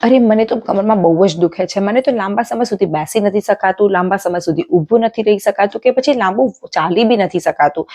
અરે, મને તો કમરમાં બહુ જ દુખે છે. મને તો લાંબા સમય સુધી બેસી નથી શકાતું, લાંબા સમય સુધી ઊભું નથી રહી શકાતું કે પછી લાંબુ ચાલી બી નથી શકાતું.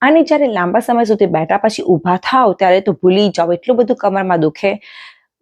અને જ્યારે લાંબા સમય સુધી બેઠા પછી ઊભા થાવ, ત્યારે તો ભૂલી જાઓ, એટલું બધું કમરમાં દુખે.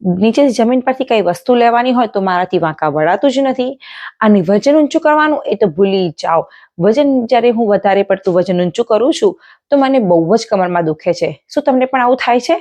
નીચે જમીન પરથી કઈ વસ્તુ લેવાની હોય તો મારાથી વાંકા વળાતું જ નથી. અને વજન ઊંચું કરવાનું એ તો ભૂલી જાઓ. વજન જ્યારે હું વધારે પડતું વજન ઊંચું કરું છું, તો મને બહુ જ કમરમાં દુખે છે. શું તમને પણ આવું થાય છે?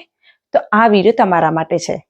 તો આ વીડિયો તમારા માટે છે.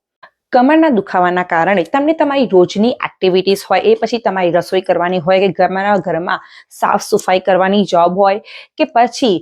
કમરના દુખાવાના કારણે તમને તમારી રોજની એક્ટિવિટીઝ હોય, એ પછી તમારી રસોઈ કરવાની હોય કે તમારા ઘરમાં સાફ સફાઈ કરવાની જોબ હોય કે પછી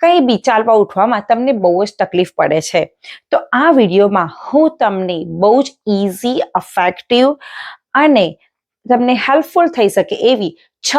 કંઈ બી ચાલવા ઉઠવામાં તમને બહુ જ તકલીફ પડે છે. તો આ વિડીયોમાં હું તમને બહુ જ ઇઝી અફેક્ટિવ અને તમને હેલ્પફુલ થઈ શકે એવી છ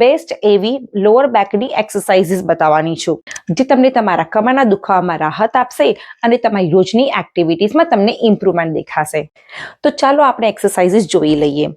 બેસ્ટ એવી લોઅર બેકની એક્સરસાઇઝીસ બતાવવાની છું, જે તમને તમારા કમરના દુખાવામાં રાહત આપશે અને તમારી રોજની એક્ટિવિટીઝમાં તમને ઇમ્પ્રુવમેન્ટ દેખાશે. તો ચાલો આપણે એક્સરસાઇઝીસ જોઈ લઈએ.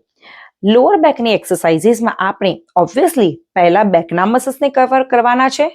લોઅર બેકની એક્સરસાઇઝીસમાં આપણે ઓબ્વિયસલી પહેલાં બેકના મસલ્સને કવર કરવાના છે,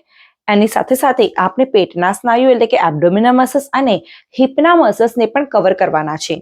એની સાથે સાથે આપણે પેટના સ્નાયુ એટલે કે એબડોમિનલ મસલ્સ અને હિપના મસલ્સને પણ કવર કરવાના છે.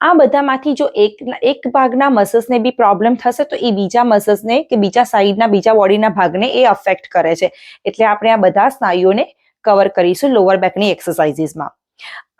આ બધામાંથી જો એક એક ભાગના મસલ્સને બી પ્રોબ્લેમ થશે, તો એ બીજા મસલ્સને કે બીજા સાઈડના બીજા બોડીના ભાગને એ અફેક્ટ કરે છે. એટલે આપણે આ બધા સ્નાયુઓને કવર કરીશું લોઅર બેકની એક્સરસાઇઝીસમાં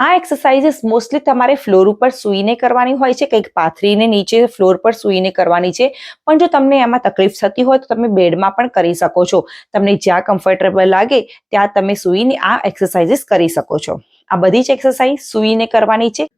આ એક્સરસાઇઝીસ મોસ્ટલી તમારે ફ્લોર ઉપર સૂઈને કરવાની હોય છે, કંઈક પાથરીને નીચે ફ્લોર પર સૂઈને કરવાની છે. પણ જો તમને એમાં તકલીફ થતી હોય, તો તમે બેડમાં પણ કરી શકો છો. તમને જ્યાં કમ્ફર્ટેબલ લાગે, ત્યાં તમે સૂઈને આ એક્સરસાઇઝીસ કરી શકો છો. આ બધી જ એક્સરસાઇઝ સૂઈને કરવાની છે.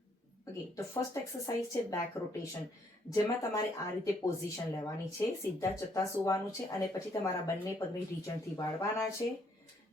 ઓકે તો ફર્સ્ટ એક્સરસાઇઝ છે બેક રોટેશન જેમાં તમારે આ રીતે પોઝિશન લેવાની છે, સીધા ચત્તા સુવાનું છે અને પછી તમારા બંને પગની રીચણથી વાળવાના છે.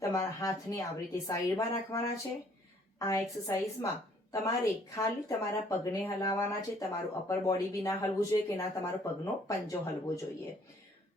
તમારા હાથને આવી રીતે સાઈડમાં રાખવાના છે. આ એક્સરસાઇઝમાં તમારે ખાલી તમારા પગને હલાવવાના છે, તમારું અપર બોડી બી ના હલવું જોઈએ કે ના તમારો પગનો પંજો હલવો જોઈએ.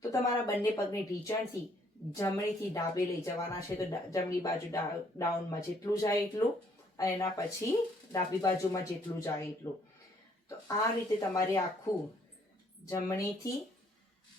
તો તમારા બંને પગની ઢીચણથી જમણીથી ડાબે લઈ જવાના છે, તો જમણી બાજુ ડાઉનમાં જેટલું જાય એટલું. અને એના પછી ડાબી બાજુમાં જેટલું જાય એટલું. તો આ રીતે તમારે આખું જમણીથી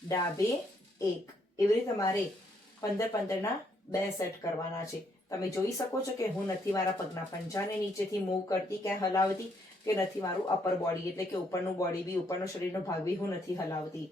ડાબે એક એવી રીતે તમારે પંદર પંદરના બે સેટ કરવાના છે. તમે જોઈ શકો છો કે હું નથી મારા પગના પંજાને નીચેથી મૂવ કરતી કે હલાવતી કે નથી મારું અપર બોડી એટલે કે ઉપરનું બોડી બી, ઉપરનો શરીરનો ભાગ બી હું નથી હલાવતી.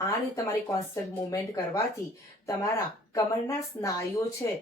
આ રીતે તમારી કોન્સ્ટન્ટ મુવમેન્ટ કરવાથી તમારા કમરના સ્નાયુઓ છે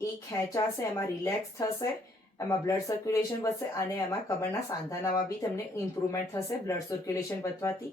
એ ખેંચાશે, એમાં રિલેક્સ થશે એમાં બ્લડ સર્ક્યુલેશન વધશે અને એમાં કમરના સાંધાનામાં બી તમને ઇમ્પ્રુવમેન્ટ થશે બ્લડ સર્ક્યુલેશન વધવાથી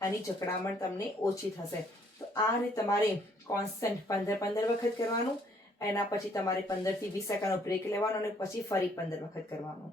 આની જકડામણ તમને ઓછી થશે. તો આ રીતે તમારે કોન્સ્ટન્ટ પંદર પંદર વખત કરવાનું, એના પછી તમારે પંદરથી વીસ સેકન્ડનો બ્રેક લેવાનો અને પછી ફરી પંદર વખત કરવાનું.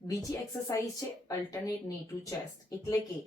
બીજી એક્સરસાઇઝ છે અલ્ટરનેટની ટુ ચેસ્ટ એટલે કે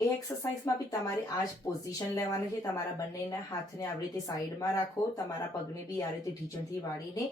એ એક્સરસાઇઝમાં બી તમારે આ જ પોઝિશન લેવાની છે. તમારા બંનેના હાથને આવી રીતે સાઈડમાં રાખો, તમારા પગને બી આ રીતે ઢીચણથી વાળીને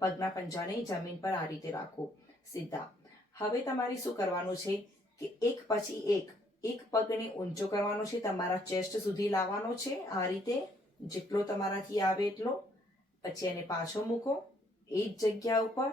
પગના પંજાને જમીન પર આ રીતે રાખો, સીધા. હવે તમારે શું કરવાનું છે કે એક પછી એક એક પગને ઊંચો કરવાનો છે, તમારા ચેસ્ટ સુધી લાવવાનો છે, આ રીતે જેટલો તમારાથી આવે એટલો. પછી એને પાછો મૂકો એ જ જગ્યા ઉપર,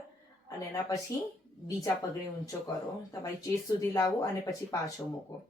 અને એના પછી બીજા પગને ઊંચો કરો. તમારી ચેસ્ટ સુધી લાવો અને પછી પાછો મૂકો.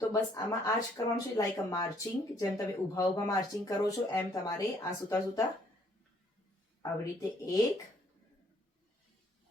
તો બસ આમાં આ જ કરવાનું છે લાઈક અ માર્ચિંગ જેમ તમે ઊભા ઊભા માર્ચિંગ કરો છો, એમ તમારે આ સૂતા સુતા આવી રીતે એક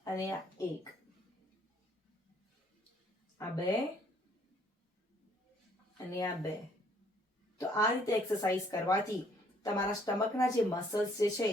અને આ એક આ બે અને આ બે તો આ રીતે એક્સરસાઇઝ કરવાથી તમારા સ્ટમકના જે મસલ્સ જે છે,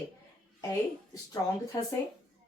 એ સ્ટ્રોંગ થશે.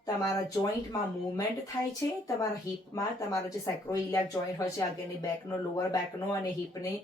તમારા જોઈન્ટમાં મૂવમેન્ટ થાય છે. તમારા હિપમાં તમારો જે સેક્રોઇલિયાક જોઈન્ટ હોય છે, આગળની બેકનો લોઅર બેકનો અને હિપને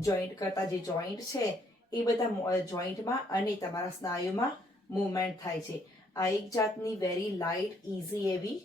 જોઈન્ટ કરતા જે જોઈન્ટ છે, એ બધા જોઈન્ટમાં અને તમારા સ્નાયુમાં મૂવમેન્ટ થાય છે. આ એક જાતની વેરી લાઇટ ઇઝી એવી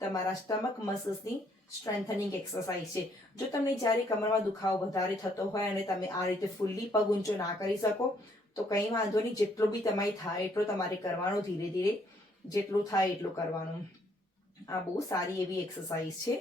તમારા સ્ટમક મસલ્સની સ્ટ્રેન્થનિંગ એક્સરસાઇઝ છે. જો તમને જ્યારે કમરમાં દુખાવો વધારે થતો હોય અને તમે આ રીતે ફૂલ્લી પગ ઊંચો ના કરી શકો, તો કંઈ વાંધો નહીં. જેટલો બી તમારે થાય એટલો તમારે કરવાનો, ધીરે ધીરે જેટલું થાય એટલું કરવાનું. આ બહુ સારી એવી એક્સરસાઇઝ છે.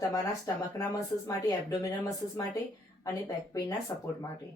તમારા સ્ટમકના મસલ્સ માટે એબડોમિનલ મસલ્સ માટે અને બેક પેઇનના સપોર્ટ માટે.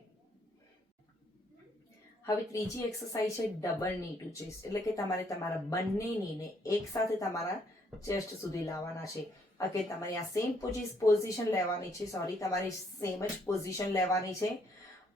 હવે ત્રીજી એક્સરસાઇઝ છે ડબલની ટુ ચેસ્ટ એટલે કે તમારે તમારા બંને નીને એક સાથે તમારા ચેસ્ટ સુધી લાવવાના છે. ઓકે તમારે આ સેમ પોઝિશન લેવાની છે. સોરી તમારી સેમ જ પોઝિશન લેવાની છે.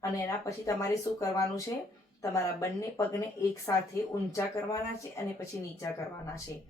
અને એના પછી તમારે શું કરવાનું છે? તમારા બંને પગને એક સાથે ઊંચા કરવાના છે અને પછી નીચા કરવાના છે.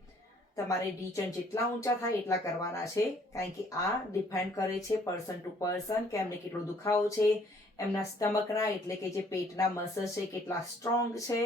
તમારે ડીચન જેટલા ઊંચા થાય એટલા કરવાના છે. કારણ કે આ ડિપેન્ડ કરે છે પર્સન ટુ પર્સન કે એમને કેટલો દુખાવો છે એમના સ્ટમકના એટલે કે જે પેટના મસલ છે કેટલા સ્ટ્રોંગ છે,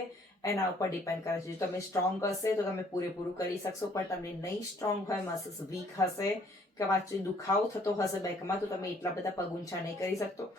એના ઉપર ડિપેન્ડ કરે છે. જો તમે સ્ટ્રોંગ હશે તો તમે પૂરેપૂરું કરી શકશો, પણ તમને નહીં સ્ટ્રોંગ હોય મસલ્સ વીક હશે, કે વાંચી દુખાવો થતો હશે બેકમાં, તો તમે એટલા બધા પગ ઊંચા નહીં કરી શકતો,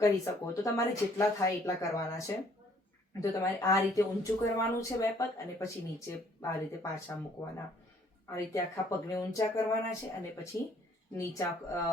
કરી શકો. તો તમારે જેટલા થાય એટલા કરવાના છે. તો તમારે આ રીતે ઊંચું કરવાનું છે બે પગ અને પછી નીચે આ રીતે પાછા મૂકવાના. આ રીતે આખા પગને ઊંચા કરવાના છે અને પછી નીચા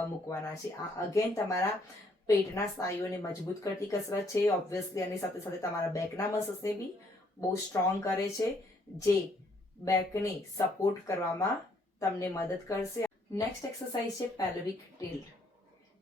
મૂકવાના છે. આ અગેન તમારા પેટના સ્નાયુઓને મજબૂત કરતી કસરત છે ઓબ્વિયસલી અને સાથે સાથે તમારા બેકના મસલ્સને બી બહુ સ્ટ્રોંગ કરે છે, જે બેકને સપોર્ટ કરવામાં તમને મદદ કરશે. નેક્સ્ટ એક્સરસાઇઝ છે પેલ્વિક ટિલ્ટ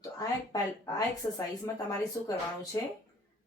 તો આ આ એક્સરસાઇઝમાં તમારે શું કરવાનું છે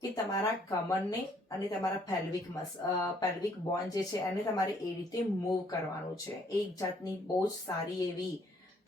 કે તમારા કમરને અને તમારા પેલ્વિક મસ પેલ્વિક બોન જે છે એને તમારે એ રીતે મૂવ કરવાનું છે. એક જાતની બહુ જ સારી એવી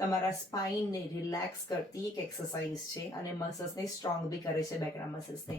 તમારા સ્પાઇનને રિલેક્સ કરતી એક એક્સરસાઇઝ છે અને મસલ્સને સ્ટ્રોંગ બી કરે છે બેકના મસલ્સને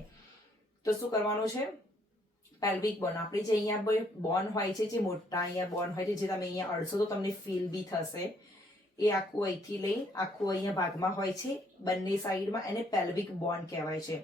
તો શું કરવાનું છે? પેલ્વિક બોન આપણે જે અહીંયા બોન હોય છે, જે મોટા અહીંયા બોન હોય છે, જે તમે અહીંયા અડશો તો તમને ફીલ બી થશે. એ આખું અહીંથી લઈ આખું અહીંયા ભાગમાં હોય છે. બંને સાઈડમાં એને પેલ્વિક બોન કહેવાય છે.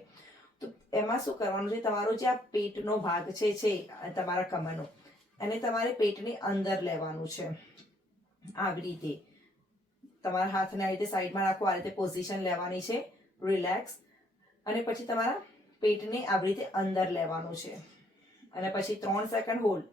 તો એમાં શું કરવાનું છે? તમારો જે આ પેટનો ભાગ છે છે તમારા કમરનો, એને તમારે પેટની અંદર લેવાનું છે. આવી રીતે. તમારા હાથને આ રીતે સાઈડમાં રાખો, આ રીતે પોઝિશન લેવાની છે. રિલેક્સ અને પછી તમારા પેટને આવી રીતે અંદર લેવાનું છે. અને પછી ત્રણ second hold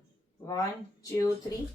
one two three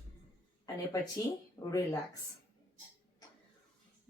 અને પછી રિલેક્સ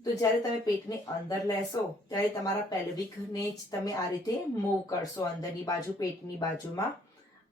તો જ્યારે તમે પેટને અંદર લેશો, ત્યારે તમારા પેલ્વિકને જ તમે આ રીતે મૂવ કરશો અંદરની બાજુ, પેટની બાજુમાં.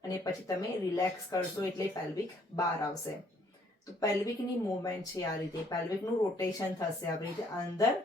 અને પછી તમે રિલેક્સ કરશો એટલે પેલ્વિક બહાર આવશે. તો પેલ્વિકની મૂવમેન્ટ છે આ રીતે. પેલ્વિકનું રોટેશન થશે આવી રીતે અંદર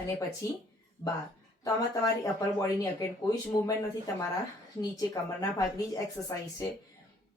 અને પછી બહાર. તો આમાં તમારી અપર બોડીની અગેન કોઈ જ મૂવમેન્ટ નથી તમારા નીચે કમરના ભાગની જ એક્સરસાઇઝ છે.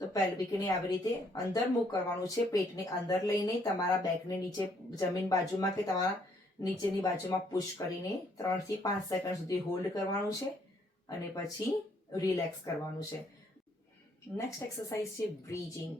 તો પેલ્વિકને આવી રીતે અંદર મૂવ કરવાનું છે. પેટને અંદર લઈને તમારા બેકને નીચે જમીન બાજુમાં કે તમારા નીચેની બાજુમાં પુશ કરીને ત્રણથી પાંચ સેકન્ડ સુધી હોલ્ડ કરવાનું છે અને પછી રિલેક્સ કરવાનું છે. નેક્સ્ટ એક્સરસાઇઝ છે બ્રીજિંગ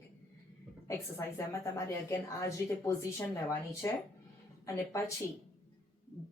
એક્સરસાઇઝ એમાં તમારે અગેન આ જ રીતે પોઝિશન લેવાની છે અને પછી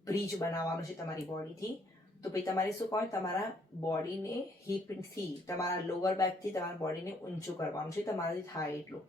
બ્રિજ બનાવવાનું છે તમારી બોડીથી તો પછી તમારે શું કહો તમારા બોડીને હિપથી તમારા લોઅર બેકથી તમારા બોડીને ઊંચું કરવાનું છે. તમારાથી થાય એટલું.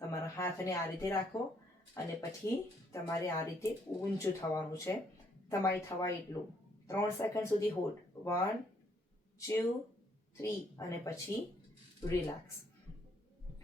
તમારા હાથને આ રીતે રાખો અને પછી તમારે આ રીતે ઊંચું થવાનું છે. તમારે થવાય એટલું. ત્રણ સેકન્ડ સુધી હોલ્ડ વન ટુ થ્રી અને પછી રિલેક્સ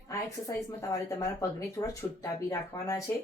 આ એક્સરસાઇઝમાં તમારે તમારા પગને થોડા છૂટા બી રાખવાના છે.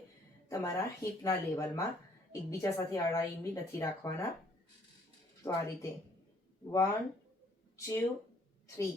તમારા હિપના લેવલમાં એકબીજા સાથે અડાઈ બી નથી રાખવાના. તો આ રીતે. વન ટુ થ્રી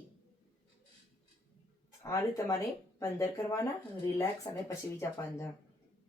આ રીતે તમારે પંદર કરવાના. રિલેક્સ અને પછી બીજા પંદર.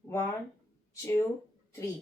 વન ટુ થ્રી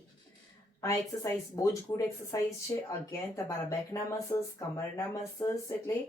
આ એક્સરસાઇઝ બહુ જ ગુડ એક્સરસાઇઝ છે. અગેન તમારા બેકના મસલ્સ કમરના મસલ્સ એટલે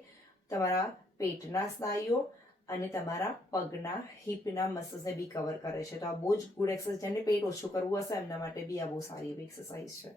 તમારા પેટના સ્નાયુઓ અને તમારા પગના હિપના મસલ્સને બી કવર કરે છે. તો આ બહુ જ ગુડ એક્સરસાઇઝ જેને પેટ ઓછું કરવું હશે, એમના માટે બી આ બહુ સારી એવી એક્સરસાઇઝ છે.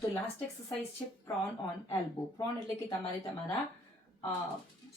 તો લાસ્ટ એક્સરસાઇઝ છે પ્રોન ઓન એલ્બો પ્રોન એટલે કે તમારે તમારા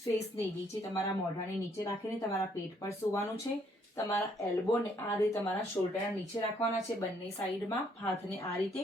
ફેસની નીચે, તમારા મોઢાની નીચે રાખીને તમારા પેટ પર સુવાનું છે. તમારા એલ્બોને આ રીતે તમારા શોલ્ડરના નીચે રાખવાના છે, બંને સાઈડમાં હાથને આ રીતે.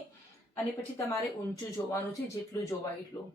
અને પછી તમારે ઊંચું જોવાનું છે, જેટલું જોવાય એટલું.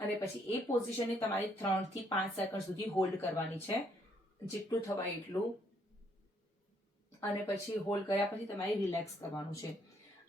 અને પછી એ પોઝિશનને તમારે ત્રણથી પાંચ સેકન્ડ સુધી હોલ્ડ કરવાની છે. જેટલું થવાય એટલું. અને પછી હોલ્ડ કર્યા પછી તમારે રિલેક્સ કરવાનું છે.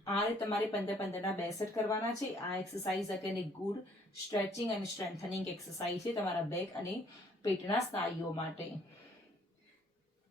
આ તમારે પંદર પંદરના બે સેટ કરવાના છે. આ એક્સરસાઇઝ અગેન એક ગુડ સ્ટ્રેચિંગ અને સ્ટ્રેન્થનિંગ એક્સરસાઇઝ છે તમારા બેક અને પેટના સ્નાયુઓ માટે.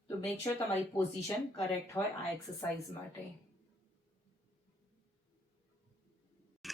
તો મેક શ્યોર તમારી પોઝિશન કરેક્ટ હોય આ એક્સરસાઇઝ માટે.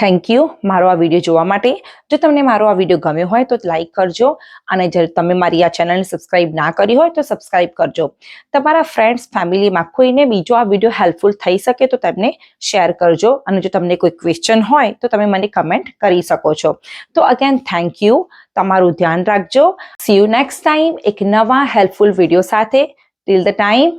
થેન્ક યુ મારો આ વીડિયો જોવા માટે. જો તમને મારો આ વીડિયો ગમ્યો હોય તો લાઈક કરજો. અને જો તમે મારી આ ચેનલને સબસ્ક્રાઇબ ના કરી હોય તો સબસ્ક્રાઇબ કરજો. તમારા ફ્રેન્ડ્સ ફેમિલીમાં કોઈને બીજો આ વીડિયો હેલ્પફુલ થઈ શકે તો તેમને શેર કરજો. અને જો તમને કોઈ ક્વેશ્ચન હોય તો તમે મને કમેન્ટ કરી શકો છો. તો અગેન થેન્ક યુ તમારું ધ્યાન રાખજો. સી યુ નેક્સ્ટ ટાઈમ એક નવા હેલ્પફુલ વીડિયો સાથે. Till the time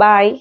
bye